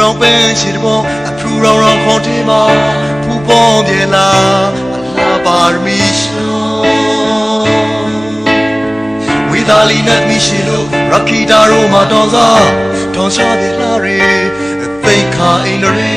ရောင်ပန်းရှိတဲ့ဘောအဖူရောင်ရောင်ခေါ်တဲ့မှာဖူပေါ်ပြေလာအလားပါရမီရှောဝိဒါလီနဲ့မီရှိလို့ရခီတာရိုမှာတော်စားထောင်ချတဲ့လာရီသိခါအင်းရီ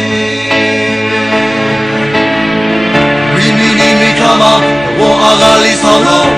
ရီနီနီနီခါမှာဘောအားကလေးဆောင်လို့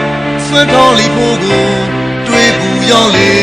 ဆွမ်းတော်လီဖို့ကိုတွေးပူရောက်လေ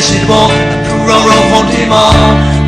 ရောင်ပဲရှိတဲ့ဘောထူရောင်ရောင်ဟောင်းဒီမှာ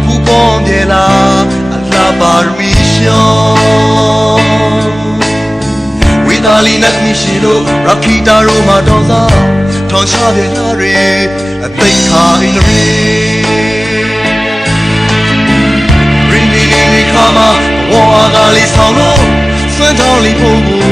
ပူပေါ်ပြေလာအလားပါရမီရှောဝိဒါလီနတ်မီရှိလို့ရခီတာရိုမှာတော်စားထောင်ချတဲ့လာရီအသိခါအင်းရီရီနီနီနီခါမှာဝါကလေးဆောင်လို့စွန့်တော်လီဖို့ကို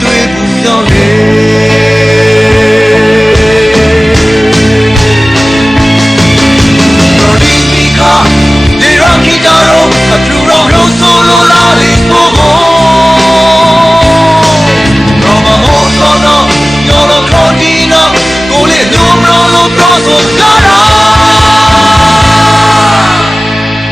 တွေ့ဘူးရောက်လေ Rodrigo, de Rocky Daro, a true rock no solo la lisbogo. Roma Motono, Yolo Cordino, Gole Numero lo proso cara.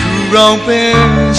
True rock ben